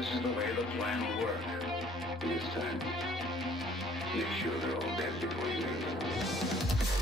this is the way the plan will work. This time, make sure they're all dead before you leave.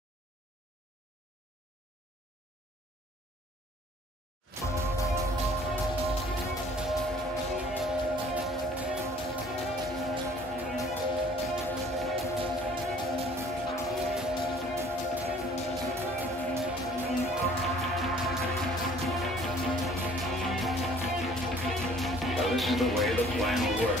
This is the way the plan will work.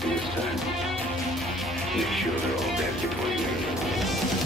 This time, make sure they're all dead before you.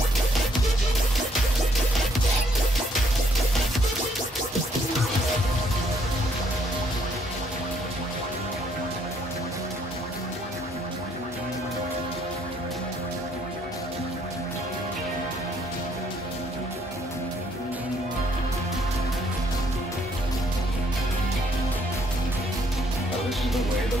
We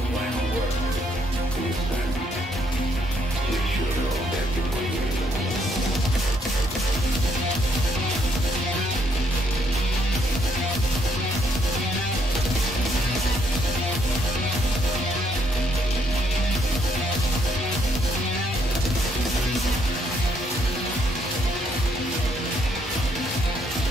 should all that you